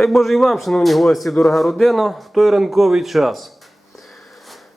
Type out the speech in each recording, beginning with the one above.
Дай Боже і вам, шановні гості, дорога родина, в той ранковий час.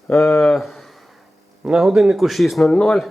Е, на годиннику 6.00.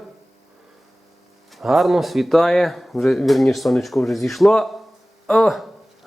Гарно світає. Вже, вірніше, сонечко вже зійшло. О,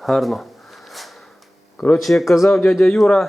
гарно. Коротше, як казав дядя Юра,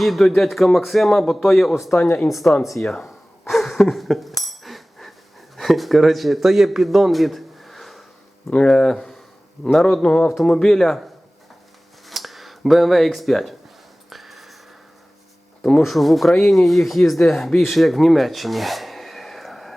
їдь до дядька Максима, бо то є остання інстанція. Коротше, то є піддон від е, народного автомобіля BMW X5. Тому що в Україні їх їздить більше, як в Німеччині.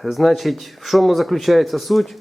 Значить, в чому заключається суть?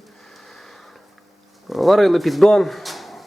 Варили піддон,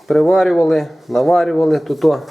приварювали, наварювали. Тут о,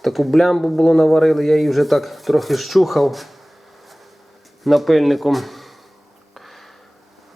таку блямбу було наварили, я її вже так трохи щухав напильником.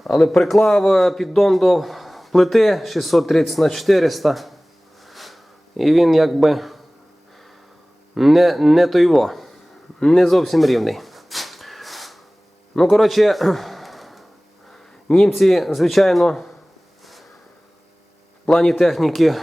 Але приклав е, піддон до плити 630 на 400 і він якби не, не той во, не зовсім рівний. Ну, коротше, німці, звичайно, в плані техніки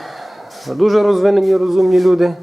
дуже розвинені, розумні люди.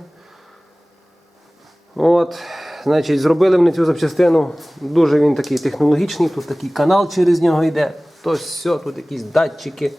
От, значить, зробили вони цю запчастину. Дуже він такий технологічний, тут такий канал через нього йде. То все, тут якісь датчики.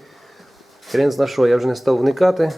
Хрен зна що, я вже не став вникати.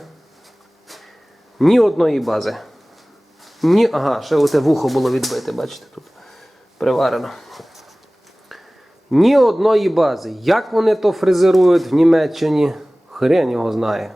Ні одної бази. Ні, ага, ще оте вухо було відбите, бачите, тут приварено. Ні одної бази. Як вони то фрезерують в Німеччині, хрен його знає.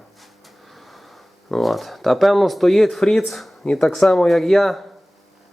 От. Та певно стоїть Фріц і так само, як я,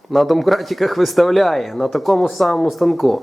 на домкратиках виставляє на такому самому станку.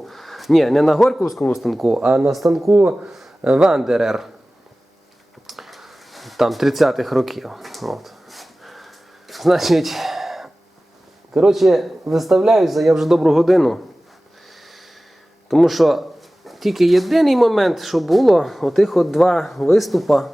Ні, не на Горьковському станку, а на станку Вандерер. Там 30-х років. От. Значить, коротше, виставляюся я вже добру годину. Тому що тільки єдиний момент, що було, отих от два виступа,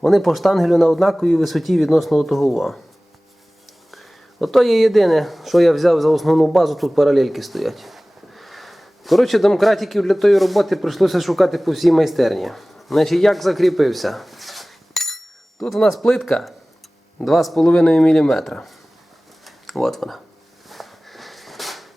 вони по штангелю на однаковій висоті відносно того. Ото є єдине, що я взяв за основну базу, тут паралельки стоять. Коротше, демократиків для тої роботи прийшлося шукати по всій майстерні. Значить, як закріпився? Тут у нас плитка 2,5 мм. От вона.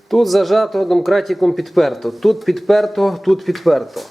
Тут зажато домкратиком підперто. Тут підперто, тут підперто.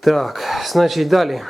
Так, значить далі.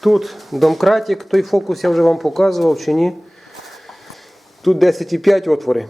Тут домкратик, той фокус я вже вам показував чи ні. Тут 10,5 отвори.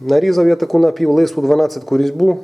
Нарізав я таку напівлису 12 різьбу.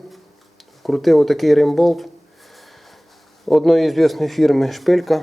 Крутив отакий ремболт одної звісної фірми шпилька.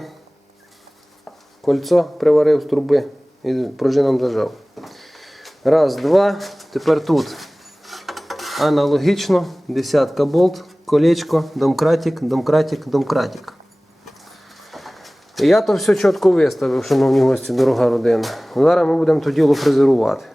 Кольцо приварив з труби і пружином зажав. Раз, два. Тепер тут аналогічно. Десятка болт, колечко, домкратик, домкратик, домкратик. Я то все чітко виставив, шановні гості, дорога родина. Зараз ми будемо то діло фрезерувати.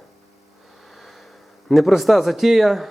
Непроста затія.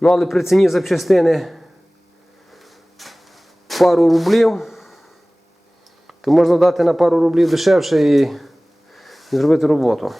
Ну, але при ціні запчастини пару рублів, то можна дати на пару рублів дешевше і, зробити роботу.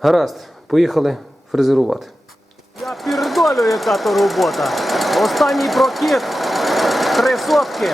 Гаразд, поїхали фрезерувати. Я передолю, яка то робота. Останній прокид три сотки.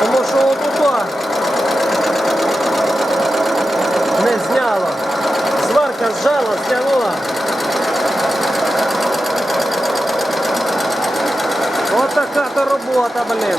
Тому що отуто не зняло. Сварка зжала, стягнула. От така то робота, блін.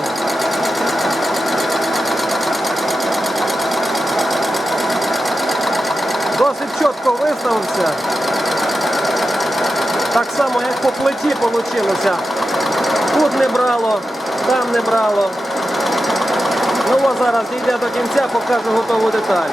Досить чітко виставився. Так само, як по плиті вийшло. Тут не брало, там не брало. Ну ось зараз дійде до кінця, покажу готову деталь.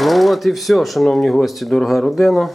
Ну от і все, шановні гості, дорога родина.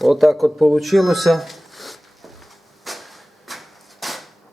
Отак от получилося.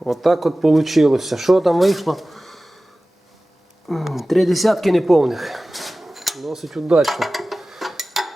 Отак от получилося. Що там вийшло? Три десятки неповних. Досить удачно.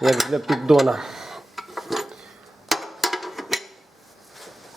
Як для піддона.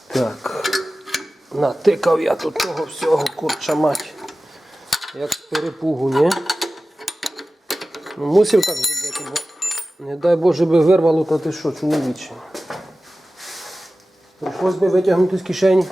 Так. Натикав я тут того всього, курча мать. Як перепугу, ні? Ну, мусив так зробити, бо не дай Боже би вирвало, то ти що, чоловіче. Прийшлось би витягнути з кишені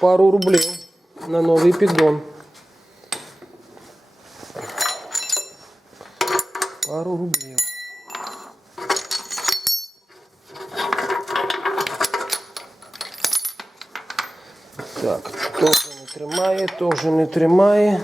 пару рублів. на новий піддон. Пару рублів. Так, теж не тримає, теж не тримає.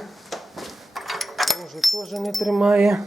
Теж теж не тримає.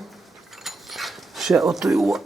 Ще отой о.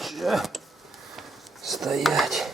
Ще стоять.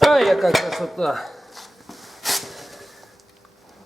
Ай, яка красота!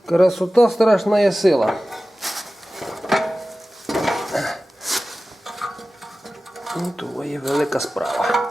Красота страшна сила. Ну, то є велика справа.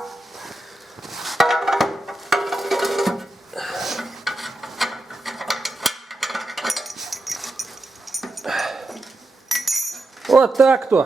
Отак то.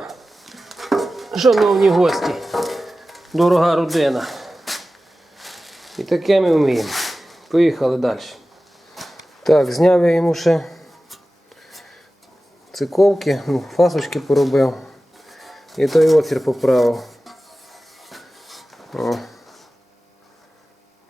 Шановні гості, дорога родина. І таке ми вміємо. Поїхали далі. Так, зняв я йому ще циковки, ну, фасочки поробив. І той отвір поправив. О.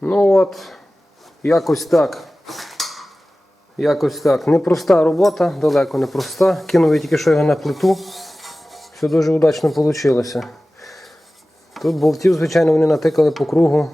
Ну от, якось так. Якось так. Непроста робота, далеко не проста. Кинув я тільки що його на плиту. Все дуже удачно вийшло. Тут болтів, звичайно, вони натикали по кругу.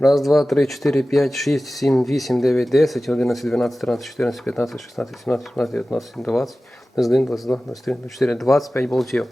Раз, два, три, чотири, п'ять, шість, сім, вісім, дев'ять, десять, одинадцять, дванадцять, тринадцять, чотирнадцять, п'ятнадцять, шістнадцять, сімнадцять, сімнадцять, дев'ятнадцять, двадцять, один, двадцять два, двадцять три, двадцять чотири, двадцять п'ять болтів.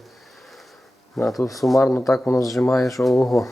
А тут сумарно так воно зжимає, що ого.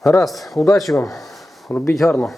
Гаразд, удачі вам. Робіть гарно.